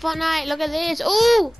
Fortnite, look at this. Ooh!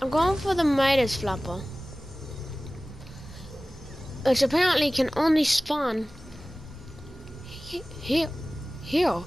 I'm going for the Midas flopper. Which apparently can only spawn here, here,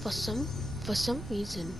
for some, for some reason.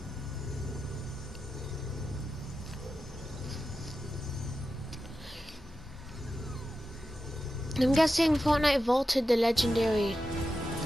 I'm guessing Fortnite vaulted the legendary,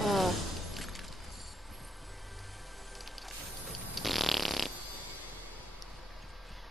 uh,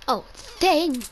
Oh, thing!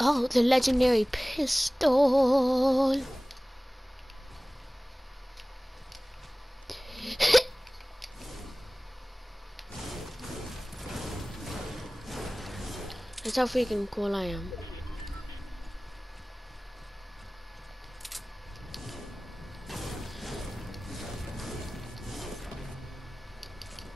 Oh, the legendary pistol! That's how freaking cool I am.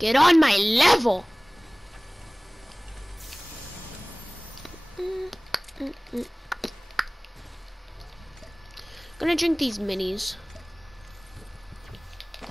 Get on my level! Gonna drink these minis.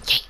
Yay.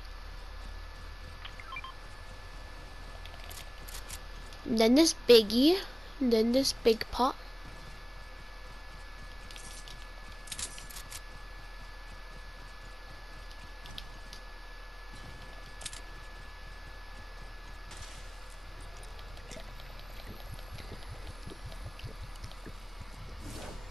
Then this biggie, then this big pot.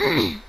mm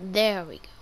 There we go.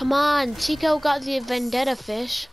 Come on, Chico got the Vendetta fish.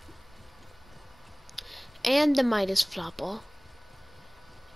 And the Midas flopper.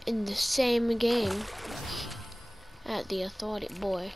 In the same game. At the Authority boy.